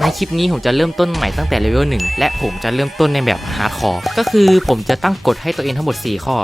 ในคลิปนี้ผมจะเริ่มต้นใหม่ตั้งแต่เลเวล1และผมจะเริ่มต้นในแบบฮาร์ดคอร์ก็คือผมจะตั้งกฎให้ตัวเองทั้งหมด 4 ข้อ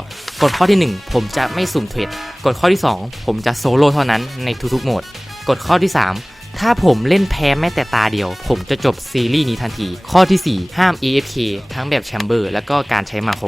กฎข้อที่ 1 ผมจะไม่สุ่มเทรดกฎข้อที่ 2 ผมจะโซโล่เท่านั้นในทุกๆโหมดกฎข้อที่ 3 ถ้าผมเล่นแพ้แม้แต่ตาเดียว ผมจะจบซีรีส์นี้ทันที ข้อทีสี่4 ห้าม AFK ทั้งแบบแชมเบอร์และก็การใช้มาโคร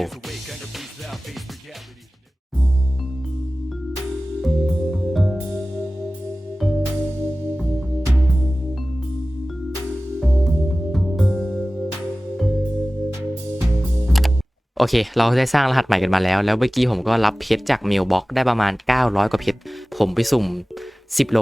โอเค เราได้สร้างรหัสใหม่กันมาแล้ว แล้วเมื่อกี้ผมก็รับเพชรจากเมลบ็อกได้ประมาณ 900 กว่าเพชร ผมไปสุ่ม 10 โล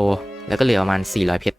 แล้วก็เหลือประมาณ 400 เพชร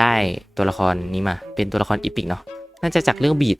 ได้ตัวละครนี้มา เป็นตัวละครอีพิกเนาะ น่าจะจากเรื่องบีด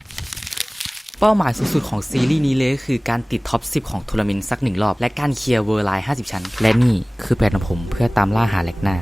เป้าหมายสูงสุดของซีรีส์นี้เลยคือการติดท็อป 10 ของทัวร์นาเมนต์สักหนึ่งรอบ และการเคลียร์เวอร์ไลน์50 ชั้น และนี่คือแผนของผมเพื่อตามล่าหาแลกหน้า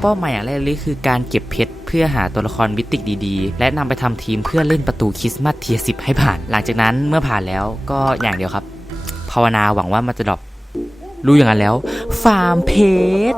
เป้าหมายอย่างแรกเลยคือการเก็บเพชรเพื่อหาตัวละครมิติกดีๆ และนำไปทำทีมเพื่อเล่นประตูคริสต์มาสเทียสิบให้ผ่าน หลังจากนั้นเมื่อผ่านแล้วก็อย่างเดียวครับ ภาวนาหวังว่ามันจะดรอปรู้อย่างนั้นแล้ว ฟาร์มเพชร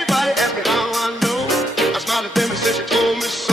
Everybody ask me how I know. I smiled at them and said she told me so.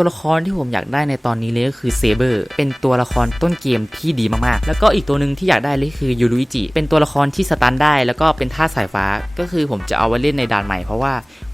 ตัวละครที่ผมอยากได้ในตอนนี้เลยก็คือเซเบอร์เป็นตัวละครต้นเกมที่ดีมากๆ แล้วก็อีกตัวหนึ่งที่อยากได้เลยคือยูรุอิจิเป็นตัวละครที่สตันได้ แล้วก็เป็นท่าสายฟ้าก็คือผมจะเอาไว้เล่นในด่านใหม่เพราะว่า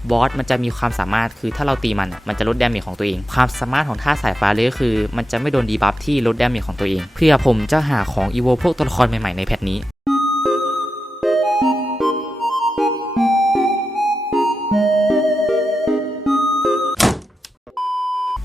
บอสมันจะมีความสามารถคือถ้าเราตีมันมันจะลดดาเมจของตัวเอง ความสามารถของท่าสายฟ้าเลยก็คือ มันจะไม่โดนดีบัฟที่ลดดาเมจของตัวเอง เพื่อผมจะหาของอีโวพวกตัวละครใหม่ๆในแพทนี้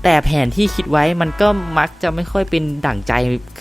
แต่แผนที่คิดไว้มันก็มักจะไม่ค่อยเป็นดั่งใจ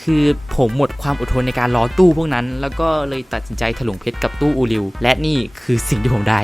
คือผมหมดความอดทนในการรอตู้พวกนั้น แล้วก็เลยตัดสินใจถลุงเพชรกับตู้อูริว และนี่คือสิ่งที่ผมได้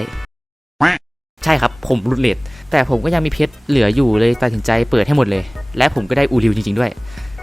ใช่ครับผมรุดเลดแต่ผมก็ยังมีเพชรเหลืออยู่เลยตัดสินใจเปิดให้หมดเลย และผมก็ได้อูริวจริงๆด้วย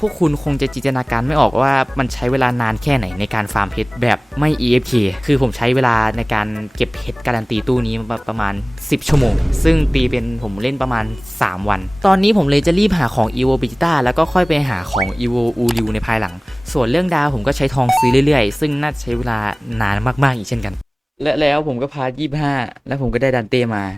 พวกคุณคงจะจินตนาการไม่ออกว่ามันใช้เวลานานแค่ไหนในการฟาร์มเพชรแบบไม่ EFK คือผมใช้เวลาในการเก็บเพชรการันตีตู้นี้มาประมาณ 10 ชั่วโมง ซึ่งตีเป็นผมเล่นประมาณ 3 วัน ตอนนี้ผมเลยจะรีบหาของ EVO b e g i t a แล้วก็ค่อยไปหาของ EVO u r i u ในภายหลัง ส่วนเรื่องดาวผมก็ใช้ทองซื้อเรื่อยๆ ซึ่งน่าจะใช้เวลานานมากๆอีกเช่นกัน และแล้วผมก็พา25 แล้วผมก็ได้ดันเต้มา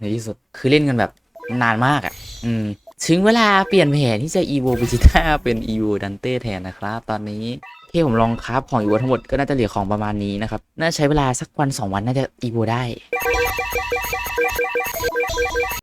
ในที่สุด คือเล่นกันแบบนานมากอะ อืม ถึงเวลาเปลี่ยนแผนที่จะ evo v e g e t a เป็น evo dante แทนนะครับ ตอนนี้ที่ผมลองคราฟของ evo ทั้งหมดก็น่าจะเหลือของประมาณนี้นะครับ น่าใช้เวลาสักวัน 2 วันน่าจะ evo ได้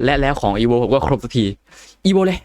และแล้วของ evo ผมก็ครบสักที evo เลย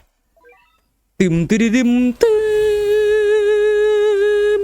ตึมตึมตึมตึม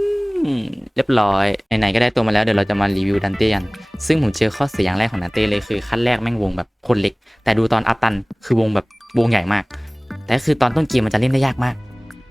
เรียบร้อยไหนๆก็ได้ตัวมาแล้วเดี๋ยวเราจะมารีวิวดันเต้กัน ซึ่งผมเจอข้อเสียอย่างแรกของดันเต้เลยคือขั้นแรกแม่งวงแบบคนเล็ก แต่ดูตอนอัตันคือวงแบบวงใหญ่มาก แต่คือตอนต้นเกมมันจะเล่นได้ยากมาก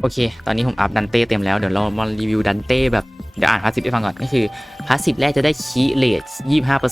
โอเค ตอนนี้ผมอัพดันเต้เต็มแล้ว เดี๋ยวเรามารีวิวดันเต้แบบ เดี๋ยวอ่านพาสซีฟให้ฟังก่อน ก็คือพาสซีฟแรกจะได้คีเลท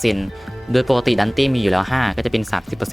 25%โดยปกติดันเต้มีอยู่แล้ว 5 ก็จะเป็น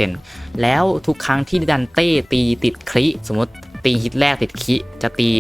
30%แล้วทุกครั้งที่ดันเต้ตีติดคลิสมมติตีฮิตแรกติดคิจะตี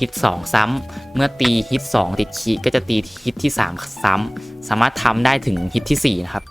ฮิต2ซ้ำเมื่อตีฮิต2ติดคิก็จะตีฮิตที่ 3 ซ้ำสามารถทำได้ถึงฮิตที่4นะครับ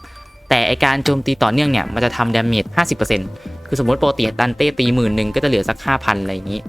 แต่ไอการโจมตีต่อเนื่องเนี่ยมันจะทำดาเมจ50%คือสมมติโปกติดันเต้ตีหมื่นหนึ่งก็จะเหลือสัก 5,000 อะไรอย่างนี้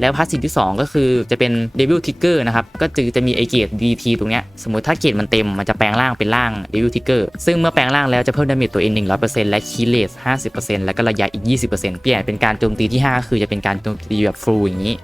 แล้วพาสซีฟที่ 2 ก็คือจะเป็นเดวิลทิกเกอร์นะครับก็จะจะมีไอเกต DT ตรงเนี้ยสมมติถ้าเกตมันเต็มมันจะแปลงร่างเป็นร่างเดวิลทิกเกอร์ซึ่งเมื่อแปลงร่างแล้วจะเพิ่มดาเมจตัวเอง 100%และคีเลส50%แล้วก็ระยะอีก 20%เปลี่ยนเป็นการโจมตีที่ 5 คือจะเป็นการโจมตีแบบฟูอย่างนี้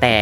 แต่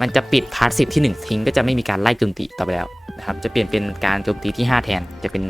มันจะปิดพาสซีฟที่ 1 ทิ้งก็จะไม่มีการไล่โจมตีต่อไปแล้วนะครับจะเปลี่ยนเป็นการโจมตีที่ 5 แทนจะเป็น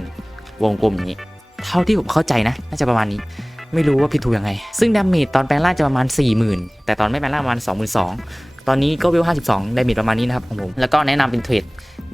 วงกลมอย่างนี้ เท่าที่ผมเข้าใจนะ น่าจะประมาณนี้ไม่รู้ว่าผิดถูกยังไง ซึ่งดาเมจตอนแปลงร่างจะประมาณ 40,000 แต่ตอนไม่แปลงร่างประมาณ 22,000 ตอนนี้ก็เว52 ดาเมจประมาณนี้นะครับของผม แล้วก็แนะนำเป็นเทรด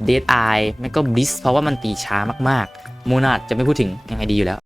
เดดไอไม่ก็บลิสเพราะว่ามันตีช้ามากๆ มูนาดจะไม่พูดถึงยังไงดีอยู่แล้ว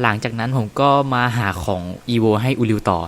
หลังจากนั้นผมก็มาหาของ EVO ให้อูริวต่อ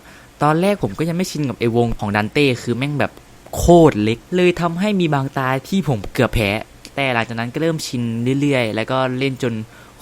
ตอนแรกผมก็ยังไม่ชินกับไอวงของดันเต้คือแม่งแบบโคตรเล็ก เลยทำให้มีบางตาที่ผมเกือบแพ้ แต่หลังจากนั้นก็เริ่มชินเรื่อยๆ แล้วก็เล่นจน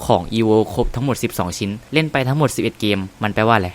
ของ EVO ครบทั้งหมด 12 ชิ้น เล่นไปทั้งหมด 11 เกม มันแปลว่าอะไร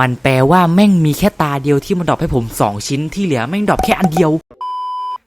มันแปลว่าแม่งมีแค่ตาเดียวที่มันดรอปให้ผม 2 ชิ้นที่เหลือแม่งดรอปแค่อันเดียว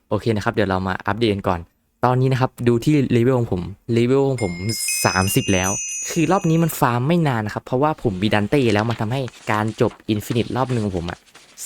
โอเคนะครับ เดี๋ยวเรามาอัปเดตกันก่อน ตอนนี้นะครับ ดูที่เลเวลของผมเลเวลของผม 30 แล้ว คือรอบนี้มันฟาร์มไม่นานนะครับ เพราะว่าผมบีดันเต้แล้วมันทำให้การจบอินฟินิตรอบหนึ่งของผมอะ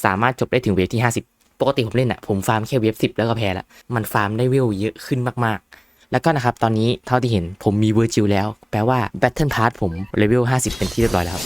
สามารถจบได้ถึงเวฟที่ 50 ปกติผมเล่นอะผมฟาร์มแค่เวฟ10 แล้วก็แพ้ละมันฟาร์มได้เวลเยอะขึ้นมากๆ แล้วก็นะครับตอนนี้เท่าที่เห็นผมมีเวอร์จิลแล้ว แปลว่า Battle Pass ผมเลเวล50 เป็นที่เรียบร้อยแล้ว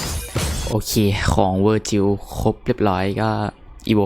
โอเคของเวอร์จิลครบเรียบร้อยก็อีโว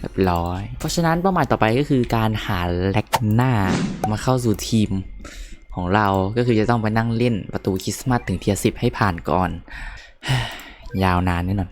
เรียบร้อย เพราะฉะนั้นเป้าหมายต่อไปก็คือการหาแลกหน้ามาเข้าสู่ทีมของเราก็คือจะต้องไปนั่งเล่นประตูคริสต์มาสถึงเทียสิบให้ผ่านก่อน ยาวนานแน่นอน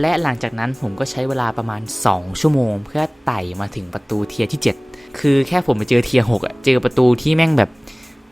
และหลังจากนั้นผมก็ใช้เวลาประมาณ 2 ชั่วโมง เพื่อไต่มาถึงประตูเทียที่ 7 คือแค่ผมไปเจอเทียหกอะเจอประตูที่แม่งแบบ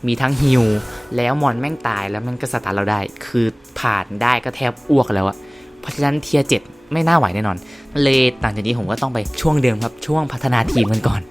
มีทั้งฮิวแล้วมอนแม่งตายแล้วมันก็สตาร์ทเราได้ คือผ่านได้ก็แทบอ้วกแล้วอะเพราะฉะนั้นเทียเจ็ดไม่น่าไหวแน่นอน เลยหลังจากนี้ผมก็ต้องไปช่วงเดิมครับช่วงพัฒนาทีมกันก่อน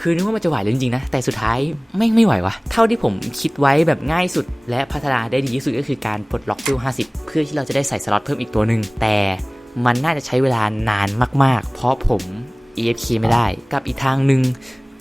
คือนึกว่ามันจะไหวจริงๆนะ แต่สุดท้ายไม่งไม่ไหววะเท่าที่ผมคิดไว้แบบง่ายสุด และพัฒนาได้ดีที่สุดก็คือการปลดล็อกฟิล50 เพื่อที่เราจะได้ใส่สล็อตเพิ่มอีกตัวหนึ่งแต่มันน่าจะใช้เวลานานมาก ๆ เพราะผม EFK ไม่ได้ กับอีกทางหนึ่ง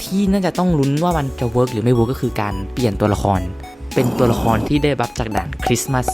ที่น่าจะต้องลุ้นว่ามันจะเวิร์กหรือไม่เวิร์กก็คือการเปลี่ยนตัวละคร เป็นตัวละครที่ได้บัฟจากด่านคริสต์มาส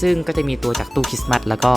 ซึ่งก็จะมีตัวจากตู้คริสต์มาสแล้วก็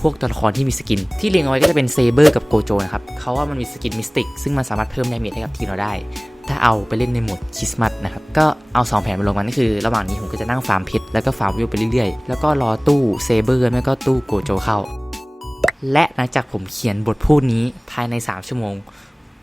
พวกตัวละครที่มีสกิน ที่เรียงเอาไว้ก็จะเป็นเซเบอร์กับโกโจนะครับเขาว่ามันมีสกินมิสติกซึ่งมันสามารถเพิ่มดาเมจให้กับทีมเราได้ ถ้าเอาไปเล่นในโหมดคริสต์มาสนะครับก็เอา 2 แผนมาลงกันก็คือ ระหว่างนี้ผมก็จะนั่งฟาร์มเพชรแล้วก็ฟาร์มวิวไปเรื่อยๆ แล้วก็รอตู้เซเบอร์ไม่ก็ตู้โกโจเข้า และหลังจากผมเขียนบทพูดนี้ภายใน 3 ชั่วโมง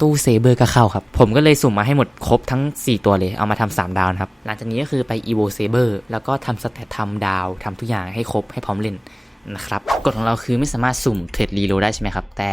ตู้เซเบอร์ก็เข้าครับ ผมก็เลยสุ่มมาให้หมดครบทั้ง 4 ตัวเลยเอามาทำ3ดาวนะครับ หลังจากนี้ก็คือไป evo saber แล้วก็ทำสแตททำดาวทำทุกอย่างให้ครบให้พร้อมเล่นนะครับกฎของเราคือไม่สามารถสุ่มเทรดรีโลได้ใช่ไหมครับ แต่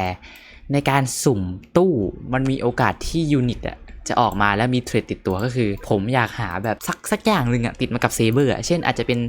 ในการสุ่มตู้มันมีโอกาสที่ยูนิตอะจะออกมาแล้วมีเทรดติดตัวก็คือ ผมอยากหาแบบสักสักอย่างหนึ่งอะติดมากับเซเบอร์อะเช่นอาจจะเป็น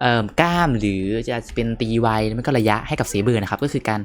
เอ่อกล้ามหรือจะเป็นตีไวแล้วมันก็ระยะให้กับเซเบอร์นะครับ ก็คือการ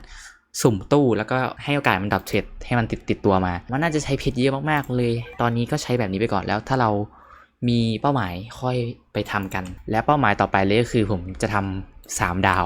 สุ่มตู้แล้วก็ให้โอกาสมันดับเทรดให้มันติดติดตัวมา มันน่าจะใช้เพชรเยอะมากๆเลย ตอนนี้ก็ใช้แบบนี้ไปก่อนแล้ว ถ้าเรามีเป้าหมายค่อยไปทำกัน และเป้าหมายต่อไปเลยก็คือผมจะทำสามดาว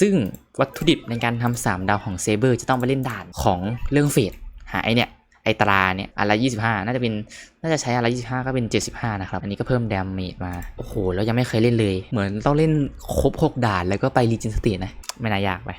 ซึ่งวัตถุดิบในการทำสามดาวของเซเบอร์จะต้องไปเล่นด่านของเรื่องเฟดหาไอเนี่ยไอตราเนี่ยอันละ25 น่าจะเป็น น่าจะใช้อันละ25 ก็เป็น 75 นะครับ อันนี้ก็เพิ่มดาเมจมา โอ้โห แล้วยังไม่เคยเล่นเลย เหมือนต้องเล่นครบ 6 ด่านแล้วก็ไปรีจินสเตทนะ ไม่น่ายากไป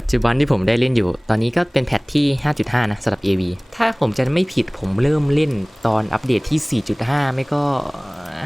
ปัจจุบันที่ผมได้เล่นอยู่ ตอนนี้ก็เป็นแพทที่ 5.5 นะสำหรับ AV ถ้าผมจะไม่ผิดผมเริ่มเล่นตอนอัปเดตที่ 4.5 ไม่ก็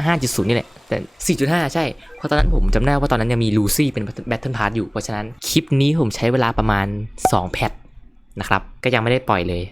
5.0 นี่แหละ แต่ 4.5 ใช่ เพราะตอนนั้นผมจำได้ว่าตอนนั้นยังมีลูซี่เป็นแบทเทิลพาร์ทอยู่ เพราะฉะนั้นคลิปนี้ผมใช้เวลาประมาณ 2 แพทนะครับ ก็ยังไม่ได้ปล่อยเลย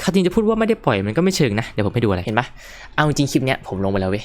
ถ้าจริงจะพูดว่าไม่ได้ปล่อยมันก็ไม่เชิงนะ เดี๋ยวผมให้ดูอะไร เห็นปะเอาจริงคลิปเนี้ยผมลงไปแล้วเว้ย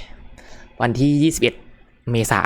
วันที่ 21 เมษา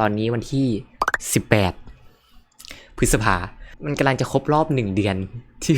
ตอนนี้วันที่ 18 พฤษภา มันกำลังจะครบรอบหนึ่งเดือนที่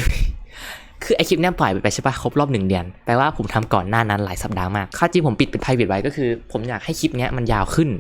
คือไอคลิปนี้ปล่อยไปใช่ปะครบรอบหนึ่งเดือนแปลว่าผมทำก่อนหน้านั้นหลายสัปดาห์มากค่าจริงผมปิดเป็น private ไว้ก็คือ ผมอยากให้คลิปนี้มันยาวขึ้น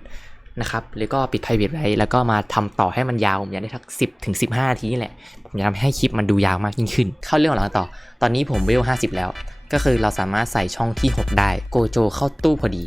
นะครับแล้วก็ปิด private ไว้แล้วก็มาทำต่อให้มันยาวผมอยากได้ทักสิบถึงสิบห้าทีนี่แหละ ผมอยากทำให้คลิปมันดูยาวมากยิ่งขึ้น เข้าเรื่องของเราต่อ ตอนนี้ผมเวลห้าสิบแล้ว ก็คือเราสามารถใส่ช่องที่ 6 ได้โกโจเข้าตู้พอดี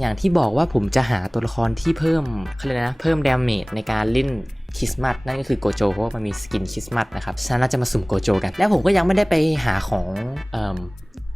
อย่างที่บอกว่าผมจะหาตัวละครที่เพิ่มเขาเรียกอะไรนะเพิ่มดาเมจในการเล่น คริสต์มาสนั่นก็คือโกโจเพราะว่ามันมีสกินคริสต์มาสนะครับฉะนั้นเราจะมาสุ่มโกโจกัน แล้วผมก็ยังไม่ได้ไปหาของ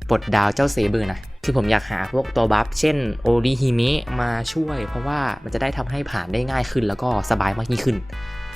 ปลดดาวเจ้าเซเบอร์นะคือผมอยากหาพวกตัวบัฟเช่นโอริฮิมะมาช่วย เพราะว่ามันจะได้ทำให้ผ่านได้ง่ายขึ้น แล้วก็สบายมากยิ่งขึ้น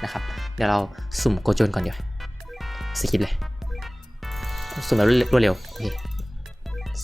นะครับ เดี๋ยวเราสุ่มโกโจนก่อนเดี๋ยวสกิปเลย สุ่มแบบรวดเร็ว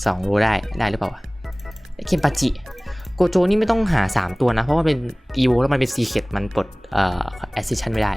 สองโลได้ได้หรือเปล่าวะเคนปาจิ โกโจนี่ไม่ต้องหา 3 ตัวนะ เพราะว่าเป็นอีโวแล้วมันเป็นซีเคดมันปลดเอ่อแอสซิชันไม่ได้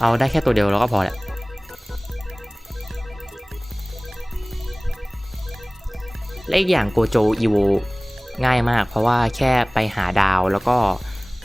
เอาได้แค่ตัวเดียวแล้วก็พอแหละและอีกอย่างโกโจอีโวง่ายมาก เพราะว่าแค่ไปหาดาวแล้วก็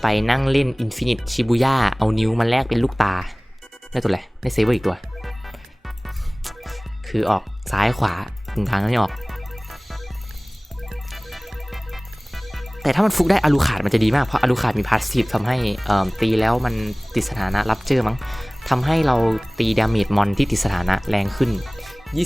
ไปนั่งเล่นอินฟินิตชิบูย่าเอานิ้วมันแลกเป็นลูกตาได้ตัวอะไรได้เซเวอร์อีกตัว คือออกซ้ายขวาถึงทางนั้นไม่ออก แต่ถ้ามันฟุกได้อลูขาดมันจะดีมาก เพราะอลูขาดมีพาสซีฟทำให้ตีแล้วมันติดสถานะรับเจอมั้งทำให้เราตีดาเมจมอนที่ติดสถานะแรงขึ้น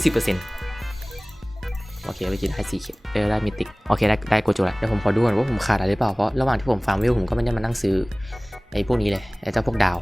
20%โอเคไปกินได้สี่เข็มเออได้มิติกโอเคได้ได้โกโจแล้วเดี๋ยวผมขอดูก่อนว่าผมขาดอะไรหรือเปล่า เพราะระหว่างที่ผมฟาร์มเวลผมก็ไม่ได้มานั่งซื้อไอ้พวกนี้เลยไอ้เจ้าพวกดาว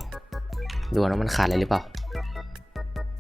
ดูก่อนว่ามันขาดอะไรหรือเปล่า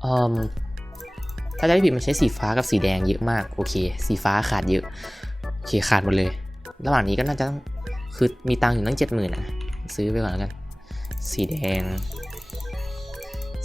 อืมถ้าจะไม่ผิดมันใช้สีฟ้ากับสีแดงเยอะมาก โอเค สีฟ้าขาดเยอะ โอเค ขาดหมดเลย ระหว่างนี้ก็น่าจะต้องคือมีตังค์อยู่ตั้งเจ็ดหมื่นนะซื้อไปก่อนแล้วกัน สีแดง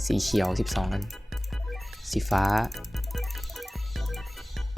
สีเขียว12นั่นสีฟ้า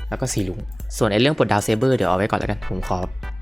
แล้วก็สีลุง ส่วนไอ้เรื่องปลดดาวเซเบอร์เดี๋ยวเอาไว้ก่อนแล้วกัน ผมขอ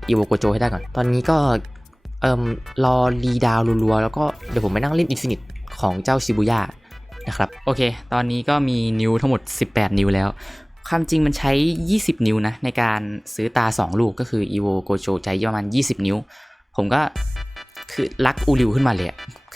อีโวโกโจให้ได้ก่อน ตอนนี้ก็เอ่มรอรีดาวรัวๆ แล้วก็เดี๋ยวผมไปนั่งเล่นอินฟินิตของเจ้าชิบุย่านะครับ โอเค ตอนนี้ก็มีนิ้วทั้งหมด 18 นิ้วแล้ว ความจริงมันใช้ 20 นิ้วนะ ในการซื้อตา 2 ลูกก็คือ evo gojo ใจประมาณ 20 นิ้ว ผมก็คือรักอูริวขึ้นมาเลย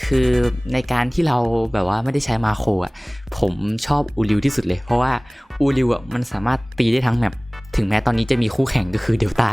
คือในการที่เราแบบว่าไม่ได้ใช้มาโครอะผมชอบอูริวที่สุดเลย เพราะว่าอูริวอะมันสามารถตีได้ทั้งแมปถึงแม้ตอนนี้จะมีคู่แข่งก็คือเดลต้า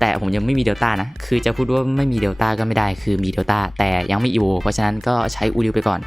แต่ผมยังไม่มีเดลต้านะ คือจะพูดว่าไม่มีเดลต้าก็ไม่ได้ คือมีเดลต้าแต่ยังไม่อีโวเพราะฉะนั้นก็ใช้อูริวไปก่อน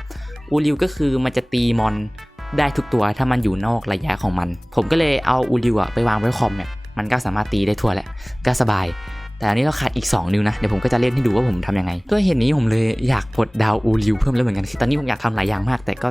อูริวก็คือมันจะตีมอน ได้ทุกตัวถ้ามันอยู่นอกระยะของมัน ผมก็เลยเอาอูริวอะไปวางไว้คอมเนี่ยมันก็สามารถตีได้ทั่วแหละก็สบาย แต่อันนี้เราขาดอีก 2 นิ้วนะ เดี๋ยวผมก็จะเล่นให้ดูว่าผมทำยังไง ด้วยเหตุนี้ผมเลยอยากปลดดาวอูริวเพิ่มแล้วเหมือนกันคือตอนนี้ผมอยากทำหลายอย่างมาก แต่ก็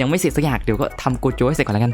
ยังไม่เสร็จสักอย่างเดี๋ยวก็ทำโกโจให้เสร็จก่อนแล้วกัน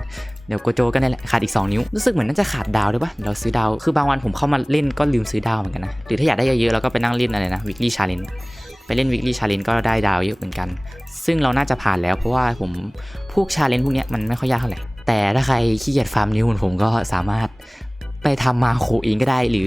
เดี๋ยวโกโจก็นั่นแหละขาดอีก 2 นิ้ว รู้สึกเหมือนน่าจะขาดดาวด้วยปะเดี๋ยวซื้อดาวคือบางวันผมเข้ามาเล่นก็ลืมซื้อดาวเหมือนกันนะหรือถ้าอยากได้เยอะๆเราก็ไปนั่งเล่นอะไรนะ weekly challenge ไปเล่น weekly challenge ก็ได้ดาวเยอะเหมือนกัน ซึ่งเราน่าจะผ่านแล้วเพราะว่าผมพวก challenge พวกนี้มันไม่ค่อยยากเท่าไหร่ แต่ถ้าใครขี้เกียจฟาร์มนิ้วเหมือนผมก็สามารถไปทำมาโคเองก็ได้หรือ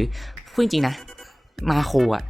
พูดจริงๆนะ มาโคอะ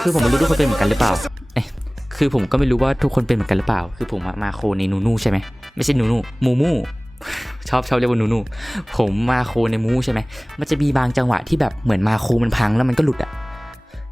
คือผมไม่รู้ทุกคนเป็นเหมือนกันหรือเปล่าเอ๊ะคือผมก็ไม่รู้ว่าทุกคนเป็นเหมือนกันหรือเปล่า คือผมมาโคในนูนูใช่ไหมไม่ใช่นูนูมูมูชอบชอบเรียกว่านูนูผมมาโคในมูใช่ไหมมันจะมีบางจังหวะที่แบบเหมือนมาโคมันพังแล้วมันก็หลุดอะ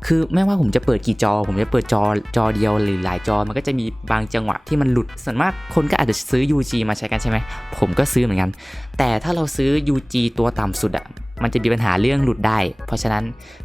คือไม่ว่าผมจะเปิดกี่จอ ผมจะเปิดจอจอเดียวหรือหลายจอ มันก็จะมีบางจังหวะที่มันหลุดส่วนมากคนก็อาจจะซื้อ UG มาใช้กันใช่ไหมผมก็ซื้อเหมือนกัน แต่ถ้าเราซื้อ UG ตัวต่ำสุดอะมันจะมีปัญหาเรื่องหลุดได้ เพราะฉะนั้น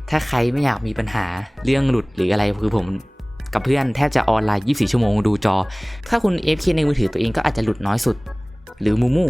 ถ้าใครไม่อยากมีปัญหาเรื่องหลุดหรืออะไรคือผมกับเพื่อนแทบจะออนไลน์ 24 ชั่วโมงดูจอ ถ้าคุณ FK ในมือถือตัวเองก็อาจจะหลุดน้อยสุด หรือมูมู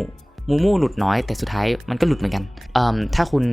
มูมูหลุดน้อยแต่สุดท้ายมันก็หลุดเหมือนกันเอ่มถ้าคุณ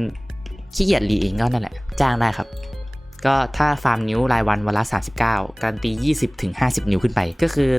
ขี้เกียจรีเองก็นั่นแหละ จ้างได้ครับ ก็ถ้าฟาร์มนิ้วรายวันวันละ 39 การันตี 20ถึง50 นิ้วขึ้นไป ก็คือ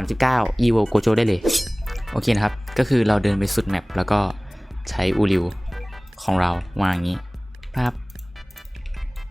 39 evo gojo ได้เลย โอเคนะครับ ก็คือเราเดินไปสุดแมปแล้วก็ใช้อูริวของเราวางอย่างนี้ปั๊บ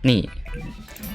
นี่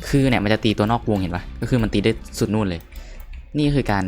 คือเนี่ยมันจะตีตัวนอกวงเห็นปะก็คือมันตีได้สุดนู่นเลย นี่คือการ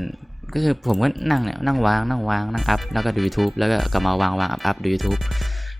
ก็คือผมก็นั่งเนี่ยนั่งวางนั่งวางนั่งอัพแล้วก็ดู YouTube แล้วก็กลับมาวางวางอัพอัพดู YouTube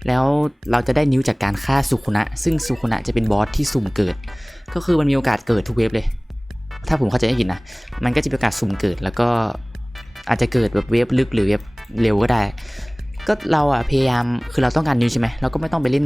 แล้วเราจะได้นิ้วจากการฆ่าสุคุนะ ซึ่งสุคุนะจะเป็นบอสที่สุ่มเกิด ก็คือมันมีโอกาสเกิดทุกเวฟเลย ถ้าผมเข้าใจไม่ผิดนะ มันก็จะมีโอกาสสุ่มเกิด แล้วก็อาจจะเกิดแบบเวฟลึกหรือเวฟเร็วก็ได้ ก็เราอะพยายาม คือเราต้องการนิ้วใช่ไหมเราก็ไม่ต้องไปเล่น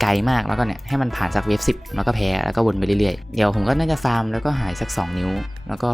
ไกลมากแล้วก็เนี่ยให้มันผ่านสักเวฟสิบแล้วก็แพ้แล้วก็วนไปเรื่อยๆ เดี๋ยวผมก็น่าจะฟาร์มแล้วก็หายสัก 2 นิ้ว แล้วก็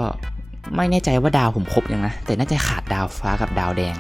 ไม่แน่ใจว่าดาวผมครบยังนะ แต่น่าจะขาดดาวฟ้ากับดาวแดง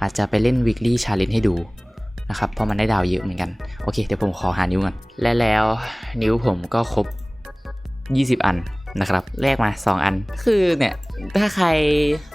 อาจจะไปเล่น weekly challenge ให้ดู นะครับ เพราะมันได้ดาวเยอะเหมือนกัน โอเค เดี๋ยวผมขอหานิ้วก่อน และแล้วนิ้วผมก็ครบ 20 อันนะครับแลกมา 2 อัน คือเนี่ย ถ้าใคร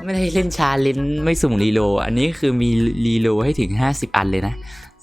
ไม่ได้เล่นชาเลนไม่สุ่มรีโล อันนี้คือมีรีโลให้ถึง 50 อันเลยนะ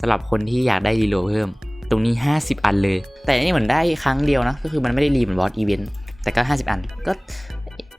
สำหรับคนที่อยากได้รีโลเพิ่ม ตรงนี้ 50 อันเลย แต่อันนี่เหมือนได้ครั้งเดียวนะ ก็คือมันไม่ได้รีเหมือนบอสอีเวนต์แต่ก็ 50 อันก็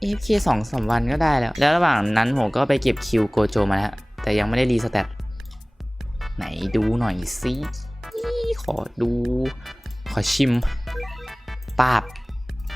AFK สองสามวันก็ได้แล้ว แล้วระหว่างนั้นผมก็ไปเก็บคิวโกโจมาแล้วแต่ยังไม่ได้รีสแตท ไหนดูหน่อยสิขอดู ขอชิมปาบ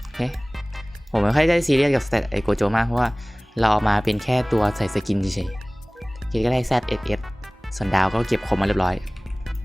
โอเคผมไม่ค่อยได้ซีเรียสกับสเตตไอโกโจมาก เพราะว่าเราเอามาเป็นแค่ตัวใส่สกินเฉยๆคิดก็ได้ Z S S ส่วนดาวก็เก็บครบมาเรียบร้อย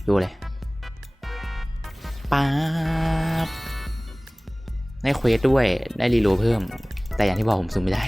ดูเลยป๊าบได้เควสด้วยได้รีโลเพิ่ม แต่อย่างที่บอกผมซูมไม่ได้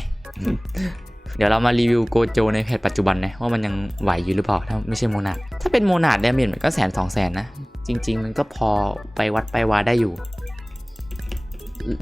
เดี๋ยวเรามารีวิวโกโจในแพทปัจจุบันนะว่ามันยังไหวอยู่หรือเปล่าถ้าไม่ใช่โมนาดถ้าเป็นโมนาดดเมจมันก็แสนสองแสนนะ จริง ๆ มันก็พอไปวัดไปวาได้อยู่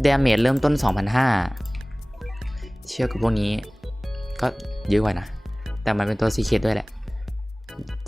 ดเมจเริ่มต้น 2,500 เชื่อกับพวกนี้ ก็เยอะกว่านะ แต่มันเป็นตัวซีเคดด้วยแหละ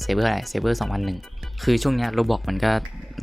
เซเบอร์อะไรเซเบอร์2,001 คือช่วงเนี้ยโรบอกมันก็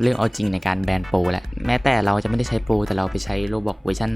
เรื่องเอาจริงในการแบนโปรแหล้วแม้แต่เราจะไม่ได้ใช้โปรแต่เราไปใช้โลบอกเวอร์ชัน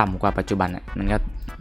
ต่ำกว่าปัจจุบันอะมันก็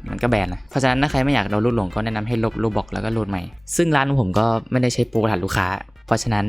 มันก็แบนนะเพราะฉะนั้นถ้าใครไม่อยากโดนลูดหลงก็แนะนำให้ลบโลบอกแล้วก็โหลดใหม่ ซึ่งร้านของผมก็ไม่ได้ใช้โปรฐานลูกค้า เพราะฉะนั้น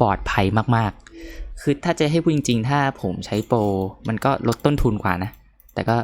ปลอดภัยมากๆ คือถ้าจะให้พูดจริงๆ ถ้าผมใช้โปรมันก็ลดต้นทุนกว่านะ แต่ก็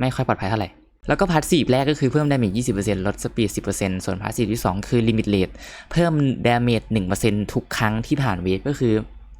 ไม่ค่อยปลอดภัยเท่าไหร่ แล้วก็พาร์ทสีแรกก็คือเพิ่มดาเมจ20%ลดสปีด 10%ส่วนพาร์ทสีที่ 2 คือลิมิตเลทเพิ่มดาเมจ1%ทุกครั้งที่ผ่านเวฟก็คือ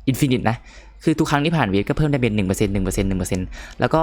อินฟินิตนะคือทุกครั้งที่ผ่านเวฟก็เพิ่มดาเมจ1% 1% 1%แล้วก็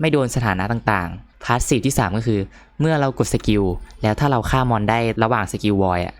ไม่โดนสถานะต่างๆ พาร์ทสีที่ 3 ก็คือ เมื่อเรากดสกิล แล้วถ้าเราฆ่ามอนได้ระหว่างสกิลวอยอะ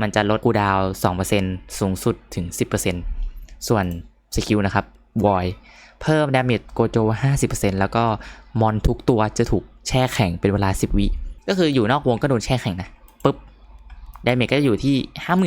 มันจะลดกูดาว2%สูงสุดถึง 10%ส่วนสกิลนะครับวอย เพิ่มดาเมจโกโจ 50%แล้วก็มอนทุกตัวจะถูกแช่แข็งเป็นเวลา 10 วิก็คืออยู่นอกวงก็โดนแช่แข็งนะปุ๊บดาเมจก็จะอยู่ที่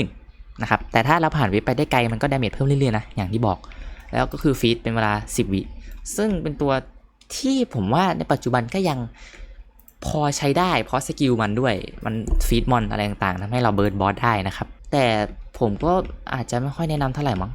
50,000นะครับแต่ถ้าเราผ่านวิไปได้ไกลมันก็ดาเมจเพิ่มเรื่อยๆนะอย่างที่บอก แล้วก็คือฟีดเป็นเวลา 10 วิซึ่งเป็นตัวที่ผมว่าในปัจจุบันก็ยังพอใช้ได้ เพราะสกิลมันด้วยมันฟีดมอนอะไรต่างๆทำให้เราเบิร์นบอสได้นะครับ แต่ผมก็อาจจะไม่ค่อยแนะนำเท่าไหร่มั้ง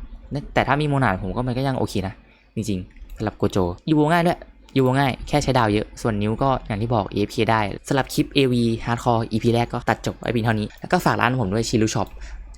แต่ถ้ามีโมนาดผมก็มันก็ยังโอเคนะ จริงๆสำหรับโกโจยูโวง่ายด้วยยูโวง่ายแค่ใช้ดาวเยอะ ส่วนนิ้วก็อย่างที่บอก AFK ได้สำหรับคลิป AV Hardcore EP แรกก็ตัดจบไว้เพียงเท่านี้ แล้วก็ฝากร้านผมด้วยชิลูช็อป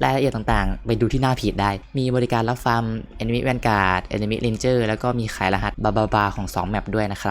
รายละเอียดต่างๆ ไปดูที่หน้าเพจได้ มีบริการรับฟาร์ม Enemy Vanguard Enemy Ranger แล้วก็มีขายรหัสบาบาบาของ 2 แมปด้วยนะครับ